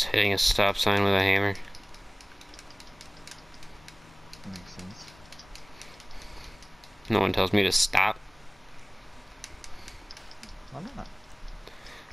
Just hitting a stop sign with a hammer. Makes sense. No one tells me to stop. Why not?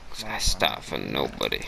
'cause I stop for nobody.